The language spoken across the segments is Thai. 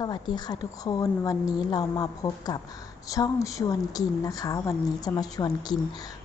สวัสดีค่ะทุกคนวันนี้เรามาพบกับช่องชวนกินนะคะ วันนี้จะมาชวนกิน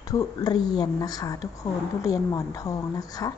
ทุเรียนนะคะ ทุกคนทุเรียนหมอนทองนะคะ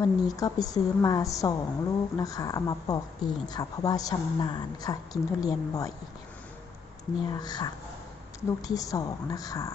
วันนี้ก็ไปซื้อมาสองลูกนะคะ เอามาปอกเองค่ะ เพราะว่าชำนาญค่ะ กินทุเรียนบ่อย เนี่ยค่ะ ลูกที่สองนะคะ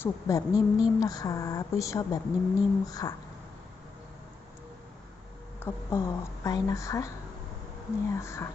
สุกแบบนิ่มๆนะคะปุ้ยชอบแบบนิ่มๆค่ะ ก็ปอกไปนะคะ เนี่ยค่ะ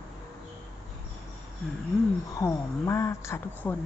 หอมมากค่ะทุกคน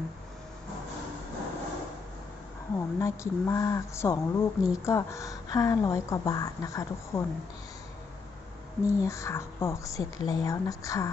หอมน่ากินมากสองลูกนี้ก็ห้าร้อยกว่าบาทนะคะทุกคน นี่ค่ะปอกเสร็จแล้วนะคะ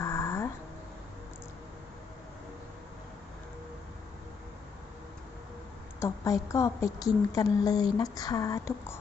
ต่อไปก็ไปกินกันเลยนะคะทุกค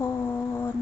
น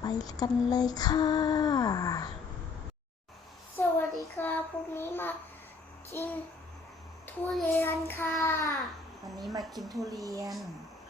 ไปกันเลยค่ะ ดีค่ะพรุ่งนี้มากินทุเรียนค่ะ วันนี้มากินทุเรียน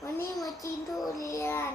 วันนี้มากินทุเรียน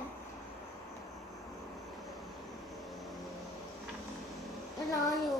รออยู่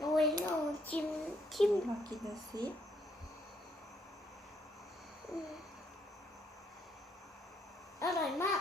โอ้ยเราชิมชิมมากินดูสิ อร่อยมาก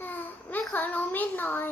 อะแม่ข อลองมีดหน่อย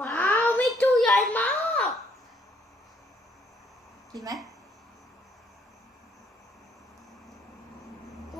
ว้าวมีดจูใหญ่มาก กินไหม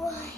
ว้าย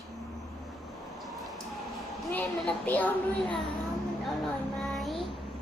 แม่มันเปรี้ยวด้วยนะมันอร่อยไหม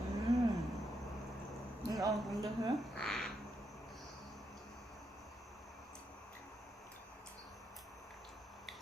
อืมมึงลองกินดูฮะ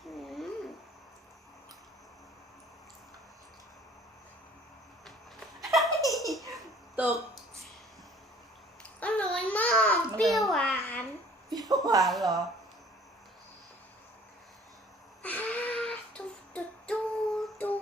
อืม ตก อร่อยมากเปรี้ยวหวาน เปรี้ยว หวานเหรออ่าตุ๊ตุ๊ตุ๊ตุ๊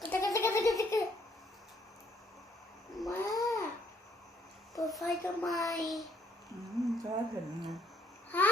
กระตะกระตะกระตะกระตะกระมาเปิดไฟทำไมอืมจะได้เห็นไงฮะ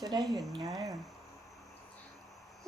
จะได้เห็นไง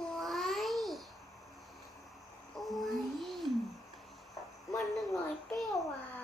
ว้ายโอ้ยอืมมันอร่อยเปรี้ยวหวาน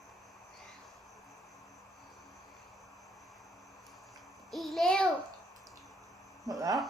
หมดแล้ว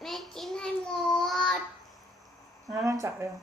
แม่กินให้หมดแล้วมาจับเร็ว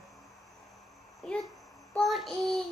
หยุดป้อนเอง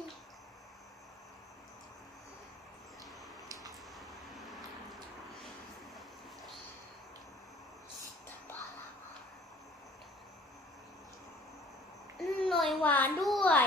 อืมหน่อยหวานด้วย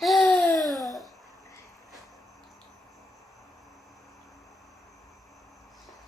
เออ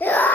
อ่า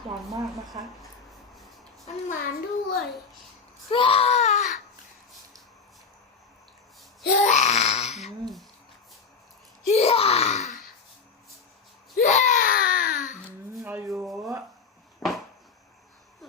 ห วานมากนะคะ มันหวานด้วยว้าว้าอืมว้าว้าอืมอายุ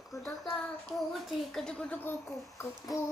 กูตะกากูทีกูตะกูตะกูกูกูกู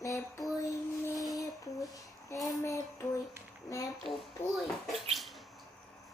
แม่ปุยแม่ปุยแม่แม่ปุยแม่ปุยปุย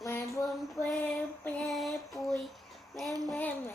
แม่บนแม่แม่ปุย แม่แม่แม่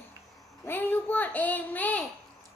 แม่อยู่บ้านเองแม่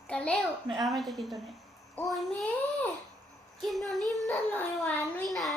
กันเร็วไม่เอาไม่จะกินตัวนี้โอ้ยแม่กินตัวนี้มันอร่อยหวานด้วยนะ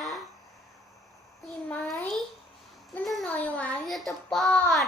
เห็นไหมมันอร่อยหวานเยอะจะป้อน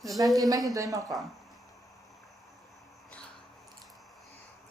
เดี๋ยวแม่กินแม่กินตัวนี้มาก่อน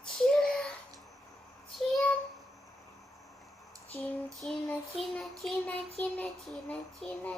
เชียร์เชียร์ China, China, China, China, China, China, China,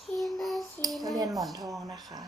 China, China, ทุเรียน China. หมอนทองนะคะ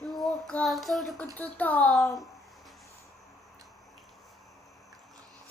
ดูการสร้างกุตอง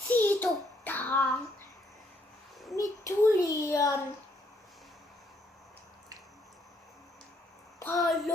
สีตกทางมีทุเรียนพาโล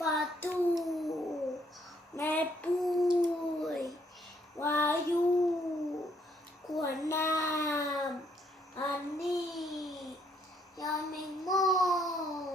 ปาตูแม่ปุย วายุขวดน้ำอันนี้ยาแมงมุ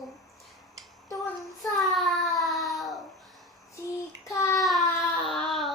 มต้นสาวสีขาว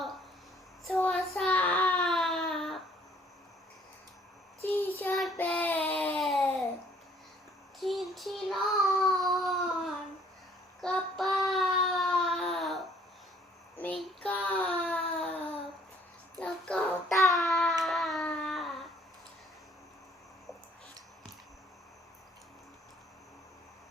สวาสาบที่เชิดแบบที่ที่นอนกระเป๋าไม่กาบแล้วก็ตา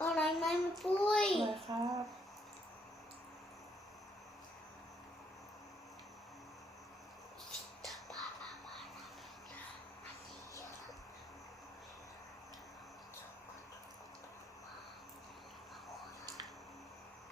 อะไรไหมแม่ปุ้ย เลยครับ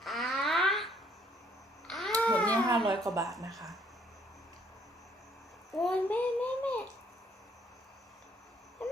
อ่าอ่า หมดนี้ห้า ร้อยกว่าบาทนะคะ โอ้ยแม่แม่แม่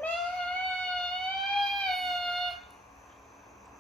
แม่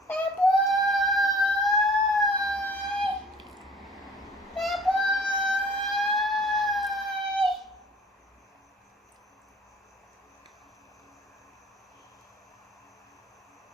แม่ปุ้ยแม่ปุ้ย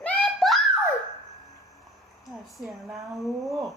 แม่ปุ้ยอย่าเสียงดังลูก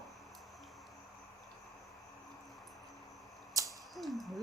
อืม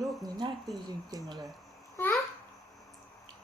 ลูกนี่หน้าตีจริง ๆ เลย ฮะ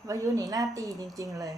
วายุนี่หน้าตีจริง ๆ เลย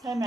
ใช่ไหม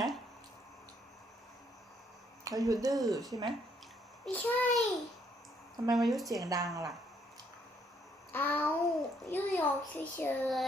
วายุดื้อใช่ไหมไม่ใช่ทำไมวายุเสียงดังล่ะ เอายูหยอกเฉ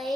ย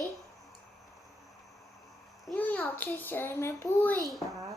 ๆยูหยอกเฉยๆแม่ปุ้ยครับ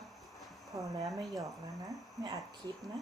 พอแล้วไม่หยอกแล้วนะ ไม่อัดคลิปนะ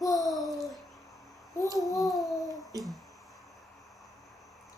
โว้ยโว้ยโว้ยอิ่ม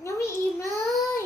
ยังไม่อิ่มเลย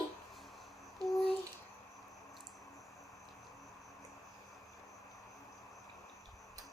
โอ้ย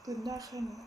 กินได้แค่นี้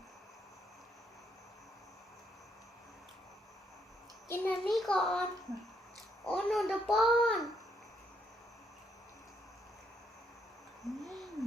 กินอันนี้ก่อน โอ้หนูจะป้อนอืม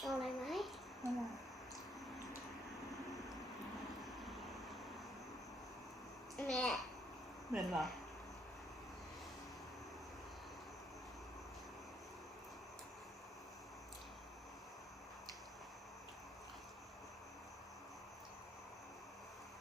เอาอะไรไหมอะไร แม่เหม็นเหรอ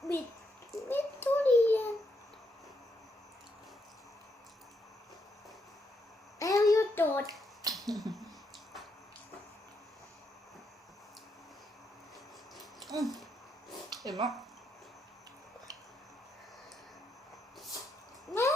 บิดบิดทุเรียนแล้วยูโดดอืมเห็นไหม แม่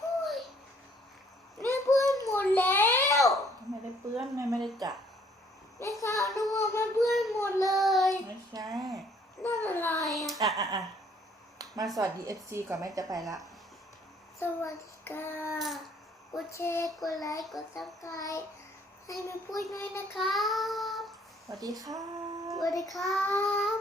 โอ้ยแม่เพื่อนหมดแล้ว ไม่ได้เปื้อนแม่ไม่ได้จับ แม่ข้าวดูว่าแม่เพื่อนหมดเลย ไม่ใช่ นั่นอะไร อะอะอะอะ มาสวัสดีเอฟซีก่อนแม่จะไปละ สวัสดีค่ะกดแชร์กดไลค์กดซับสไครต์ให้แม่พูดด้วยนะครับสวัสดีค่ะสวัสดีครับ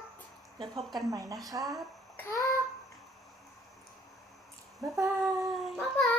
แล้วพบกันใหม่นะครับ ครับ บ๊ายบา